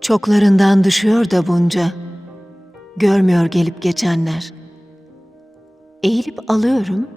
Çoklarından düşüyor da bunca. Görmüyor gelip geçenler. Eğilip alıyorum.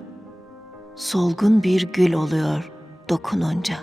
Solgun bir gül oluyor dokununca.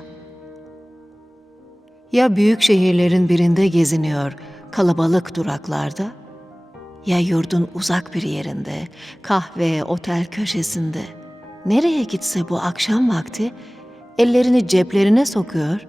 Ya büyük şehirlerin birinde geziniyor kalabalık duraklarda ya yurdun uzak bir yerinde, kahve, otel köşesinde. Nereye gitse bu akşam vakti ellerini ceplerine sokuyor,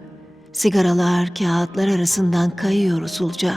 sigaralar, kağıtlar arasından kayıyor usulca.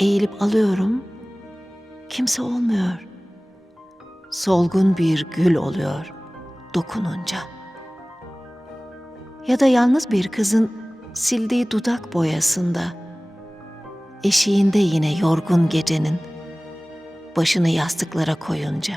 Eğilip alıyorum, kimse olmuyor. Solgun bir gül oluyor dokununca. Ya da yalnız bir kızın sildiği dudak boyasında eşiğinde yine yorgun gecenin başını yastıklara koyunca.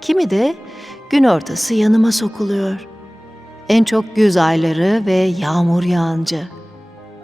Kimi de gün ortası yanıma sokuluyor. En çok güz ayları ve yağmur yağınca.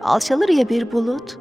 Alçalır ya bir bulut,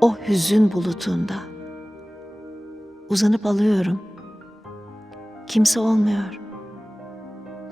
o hüzün bulutunda. Uzanıp alıyorum. Kimse olmuyor.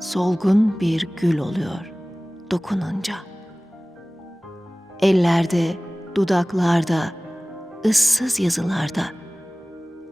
Solgun bir gül oluyor dokununca. Ellerde, dudaklarda, ıssız yazılarda,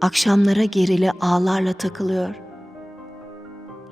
akşamlara gerili ağlarla takılıyor.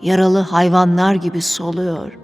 Yaralı hayvanlar gibi soluyor,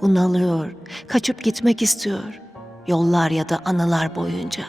bunalıyor, kaçıp gitmek istiyor, yollar ya da anılar boyunca.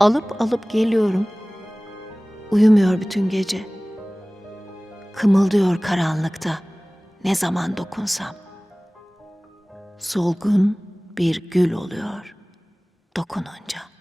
Alıp alıp geliyorum, uyumuyor bütün gece. Kımıldıyor karanlıkta, ne zaman dokunsam. Solgun bir gül oluyor dokununca.